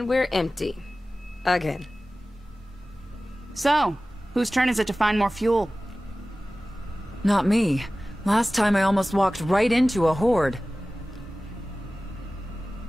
And we're empty. Again. So, whose turn is it to find more fuel? Not me. Last time I almost walked right into a horde.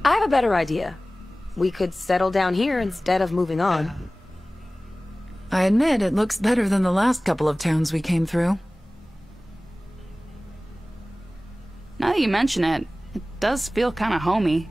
I have a better idea. We could settle down here instead of moving on. I admit it looks better than the last couple of towns we came through. Now that you mention it, it does feel kind of homey.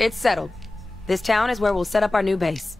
It's settled. This town is where we'll set up our new base.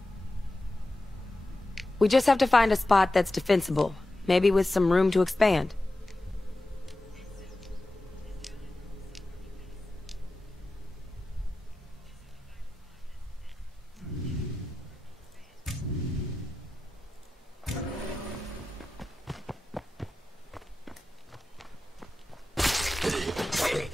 We just have to find a spot that's defensible, maybe with some room to expand.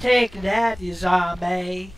Take that, you zombie!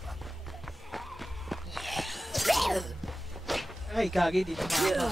Ay, gagi, di tumama.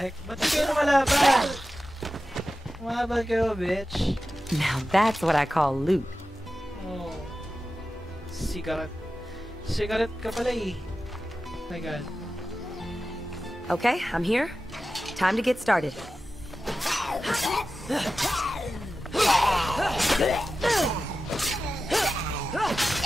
Heck, ba't di kayo lumalaban? Umaban kayo, bitch. Now that's what I call loot. Oh. Cigarette. Cigarette ka pala eh. My god. Okay, I'm here. Time to get started.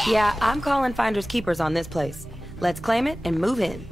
Yeah, I'm calling Finders Keepers on this place. Let's claim it and move in.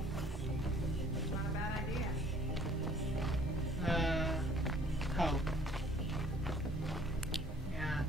Uh, how? Yeah.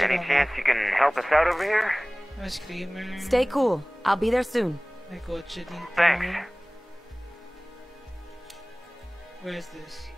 Any chance you can help us out over here? out my screamer. Stay cool. I'll be there soon. May kotse dito. Thanks. Where is this?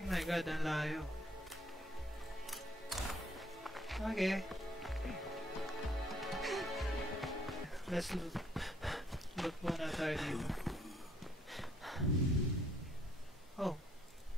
Oh my god, ang layo. Okay. Let's look. Look muna tayo dito. Oh,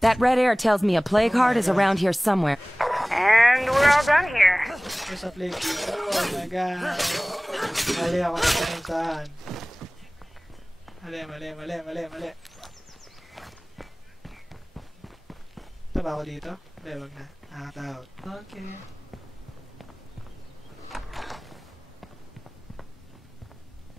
That red air tells me a plague oh heart is around here somewhere. And we're all done here. there's a plate dito. Oh my god. Mali ako sa kung saan. Mali, mali, mali, mali, mali. Ba ako dito? Hindi, wag na. Okay.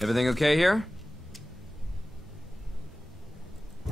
Everything okay here?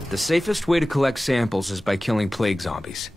The safest way to collect samples is by killing plague zombies.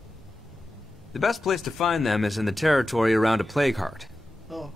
The best place to find them is in the territory around a plague heart. Oh.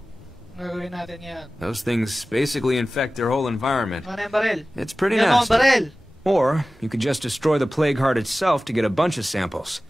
Gagawin natin yan. Those things basically infect their whole environment. Ano yung baril? It's pretty nasty. Baril! Or you could just destroy the plague heart itself to get a bunch of samples.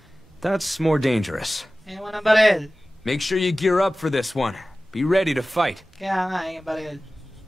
That's more dangerous. Yan mo ng baril. Make sure you gear up for this one. Be ready to fight. Kaya nga, yung baril.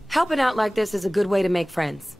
Helping out like this is a good way to make friends.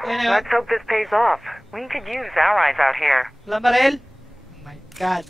Let's hope this pays off. We could use allies out here. Walang baril? Oh my god.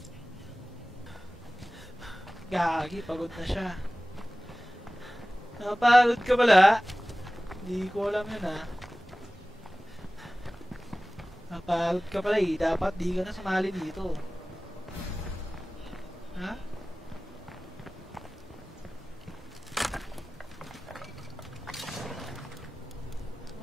Gagi, pagod na siya. Napagod ka pala? Hindi ko alam yun ah. Napagod ka pala eh. Dapat di ka na sumali dito. Ha?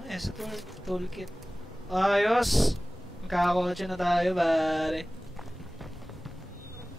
Ay, sa tool, toolkit. Ayos! Magkakakotse na tayo, pare.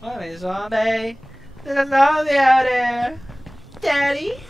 May zombie! There's a zombie out there! Daddy!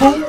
Boom!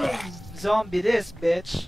Zombie this, bitch!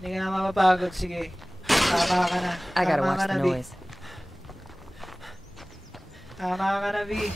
Hindi ka na mapapagod, sige. Tama ka na. I gotta watch the noise. Tama ka na, B.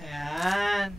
Ayan.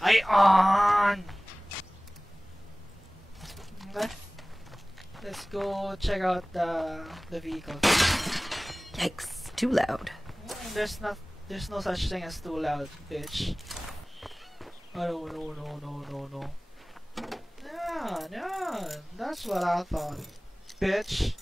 Ay, on! Let's go check out the the vehicle. Yikes, too loud. There's not there's no such thing as too loud, bitch. Oh no no no no no. Yeah, yeah, that's what I thought, bitch.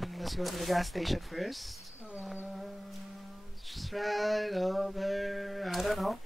And let's go to the gas station first. Uh, just right over. I don't know.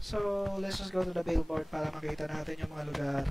So let's just go to the billboard para makita natin yung mga lugar.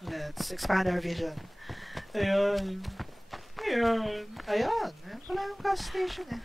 Let's expand our vision. Ayun. Ayun. Ayun. Ayun pala yung gas station eh.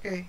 Okay.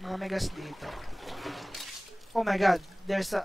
Mga may gas dito. Oh my god, there's a...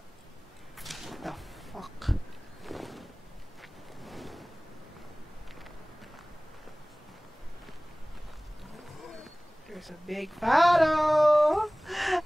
There's a big fatto!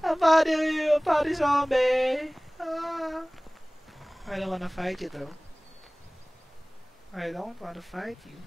A body, a body zombie! Ah. I don't wanna fight you though. I don't wanna fight you.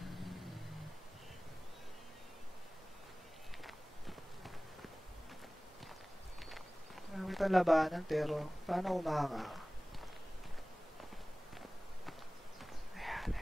Marami tayong labanan pero paano ayan.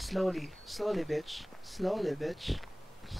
Slowly, slowly bitch. Slowly bitch.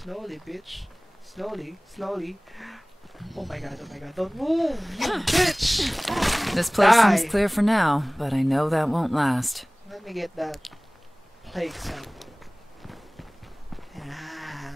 Slowly bitch. Slowly, slowly. Oh my god, oh my god, don't move! You bitch! This place Die. seems clear for now, but I know that won't last. Let me get that plague. Ayan.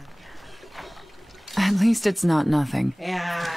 At least it's not nothing. Ayan.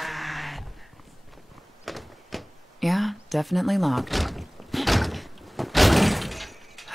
Yeah, definitely locked.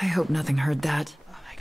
I hope nothing heard that. Oh my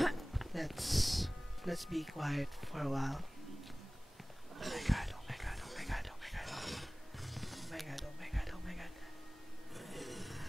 god. Let's let's be quiet for a while. Oh my god, oh my god, oh my god, oh my god. Oh my god, oh my god.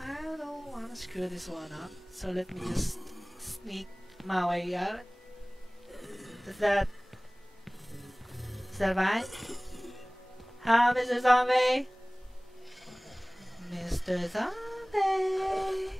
I don't wanna screw this one up, so let me just sneak my way out. Is that is that fine? Hi, Mr. Zombie? Mr. Zombie?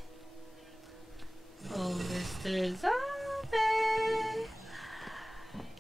Oh, Mr. Zombie!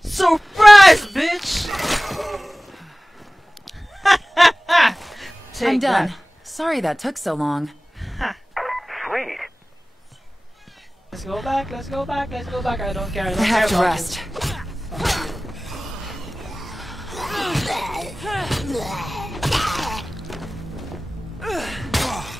Surprise, bitch! Take I'm done. that. Sorry that took so long. Sweet. Let's go back, let's go back, let's go back. I don't care. I don't I have to care about rest.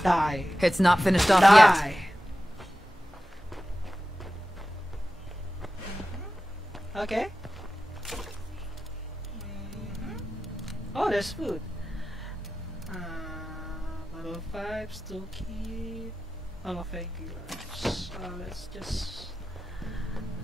Die. It's not finished off yet. Die. Okay. Oh, there's food. Uh, level 5, still keep. Oh, thank you. So let's just.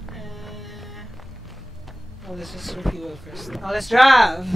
Uh, oh, let's just refuel first. Oh, let's drive!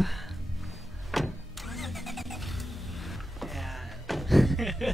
Yeah.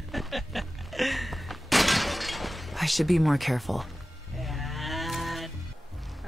I should be more careful. And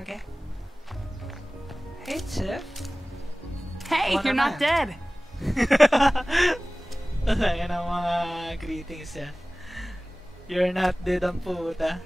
okay. Hey Tiff. Hey, you're not dead. Ayan ang mga greetings yan. Ah. You're not dead ang puta.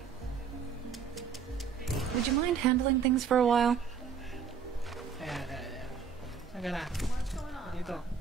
Would you mind handling things for a while? Ayan, ayan, ayan. Saan ka na? Dito.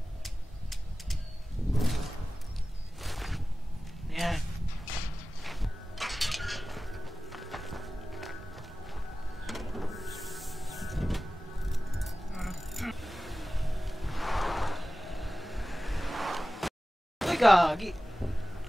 Gagi.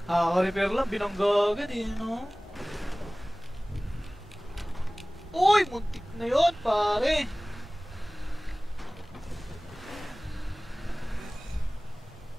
Kaka-repair lang, binangga agad eh, no? Uy, muntik na yun, pare.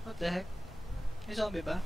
What the heck? May zombie ba?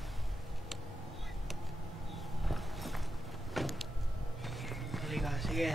Halika, sige.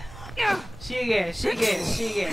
Sige, sige, sige.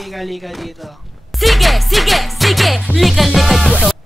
Liga, liga dito. Sige, sige, sige, liga, liga dito.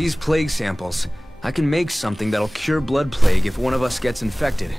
These plague samples, I can make something that'll cure blood plague if one of us gets infected.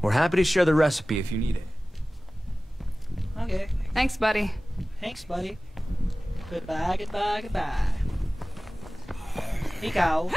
We're happy to share the recipe if you need it. Okay. Thanks, buddy. Thanks, buddy. Goodbye, goodbye, goodbye. Ikaw,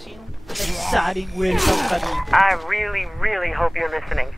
sino nagsabing welcome ka? I really, really hope you're listening.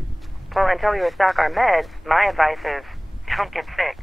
Well, until we restock our meds, my advice is don't get sick.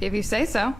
If you say so.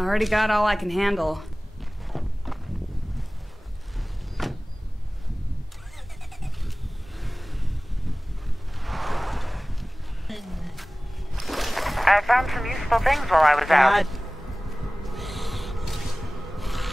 I already got all I can handle. I found some useful things while I was out. God.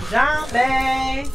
Zombie!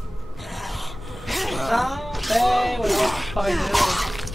Zombie! Wala ka pa kayo.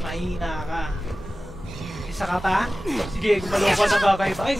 Mahina ka. Ah. Isa ka pa? Sige, gumalo ka ng kakaiba. Ay!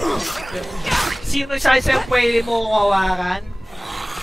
Sino siya siya pwede mo hawakan?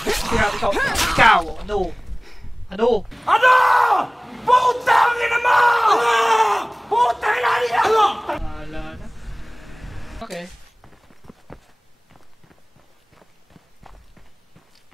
Sinabi ikaw, ikaw, ano? Ano? Ano? Putang ina mo! Putang ina niya! Wala na. Okay.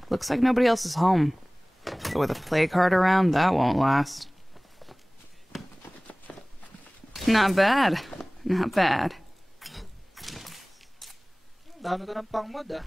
Looks like nobody else is home. But with a plague heart around, that won't last. Not bad. Not bad. Dami ko ng pangmod ah.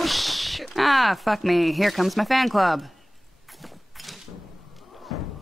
Oh shit! Ah, fuck me. Here comes my fan club.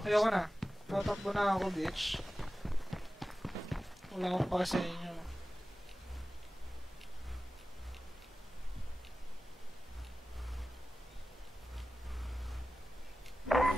Ayoko na. Tatakbo na ako, bitch. Wala akong pa sa inyo.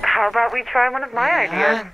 How about we try one of my ideas?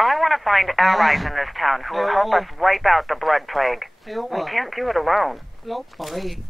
Yan. I want to find allies in this town who will help us wipe out the blood plague. We can't do it alone. Wala akong.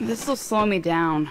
This'll slow me down.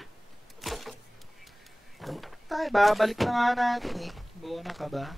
Tayo, babalik na nga natin eh. Bona ka ba?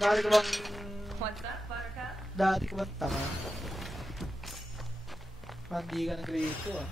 Dati ka bang... Dati ka bang tanga? Parang di ka nag-grade ko ah.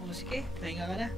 O sige, pahinga ka na.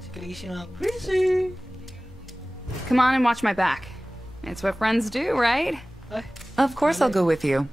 Si Crazy na Crazy! Come on and watch my back. It's what friends do, right? Of course I'll go with you.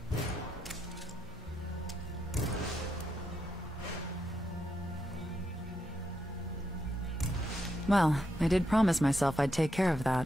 Well, I did promise myself I'd take care of that.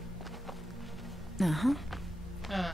Uh-huh. ah.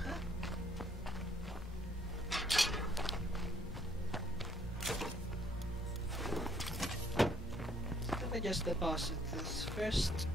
Let me just deposit this first.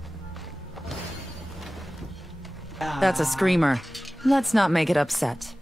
That's a screamer. Let's not make it upset.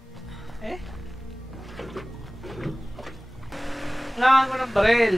Eh? Kailangan mo ng baril.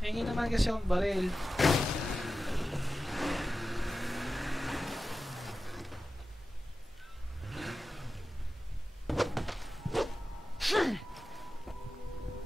Hingi naman kasi akong baril.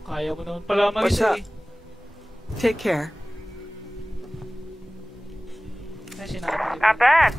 Kaya mo naman pala What's mag-isa up? eh. Take care. Ay, sinabi ko. Not bad.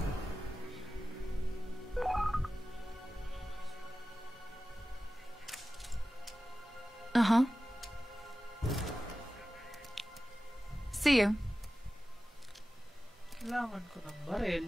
Ko ng baril.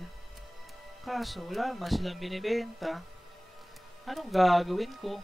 Kaso wala naman silang binibenta. Anong gagawin ko?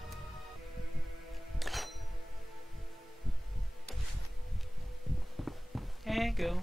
Thank you.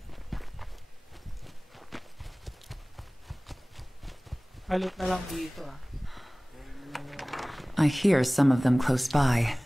Halot na lang dito ah. I hear some of them close by.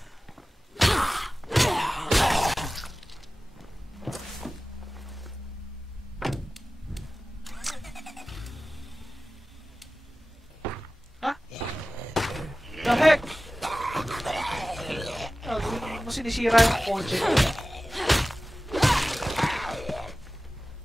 Ko.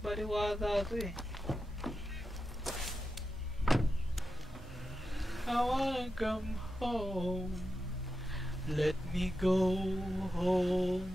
Baliwata to eh. I wanna come home. Let me go home.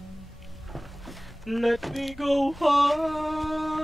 Let me go home.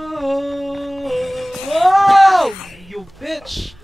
Oh, you bitch!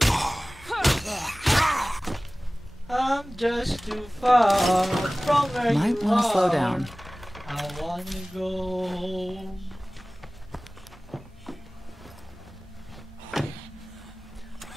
I'm just too far from where Might you wanna slow down. I wanna go home.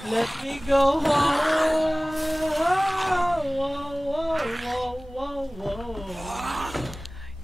Let me go home. Whoa, whoa, whoa, whoa, whoa.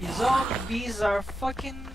You zombies are fucking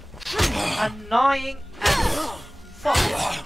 annoying as fuck.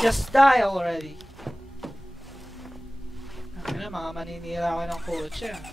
Just die already. Mga maninira ako ng kotse. ah.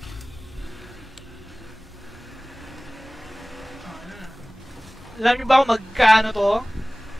Alam niyo ba kung magkano to?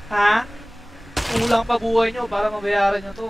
Ha? Kulang pa buhay niyo para mabayaran niyo to.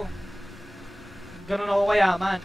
Ganun ako kayaman.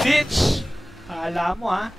Bitch! Akala mo ha?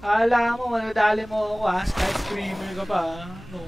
Akala mo, manadali mo ako ha? Skyscreamer ka pa ha? No.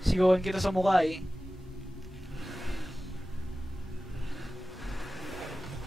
Sigawan kita sa mukha eh.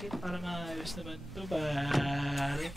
Toolkit para maayos naman to, pare.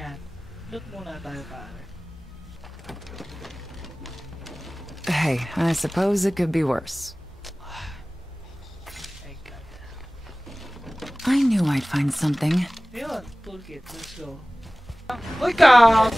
Yan. Look muna tayo, pare. Hey, I suppose it could be worse. I knew I'd find something. Yun, toolkit. Let's go. Uy, kak!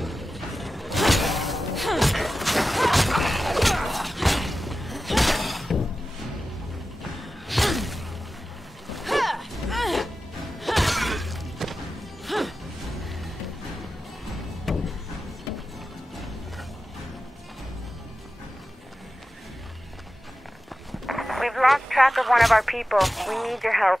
We've lost track of one of our people. We need your help.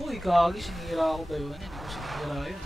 Uy, kagi, sinira ako ba yun? Hindi ko sinira yun.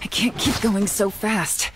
I can't keep going so fast.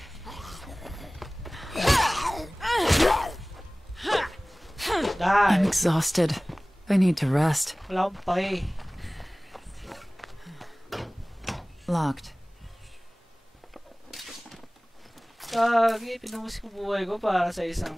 I'm exhausted. I need to rest. Wala akong pake. Locked. Kagi, pinumus ko buhay ko para sa isang...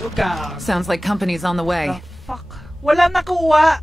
Lugar. Sounds like company's on the way. The fuck? Wala nakuha!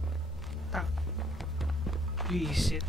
Visit.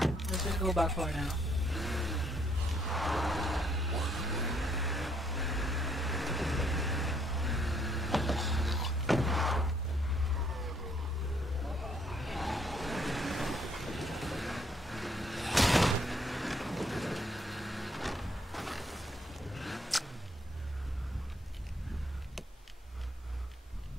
Let's just go back for now.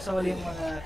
Sa uli mo na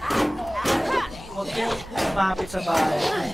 huwag kayong lumapit sa bahay.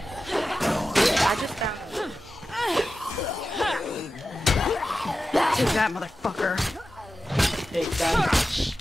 I just. Take that, motherfucker. Take that, bitch.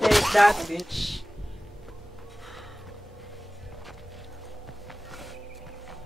Take that, bitch.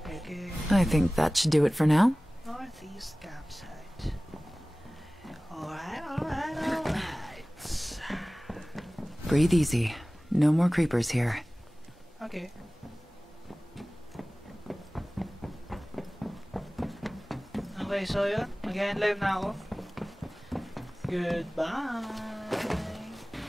Okay. I think that should do it for now. Northeast campsite. Alright, alright, alright. Breathe easy. No more creepers here. Okay. Okay, so yun. Mag-end live na ako. Goodbye.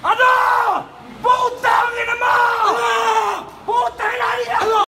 Ano? Putang ina mo! Putang ina niya!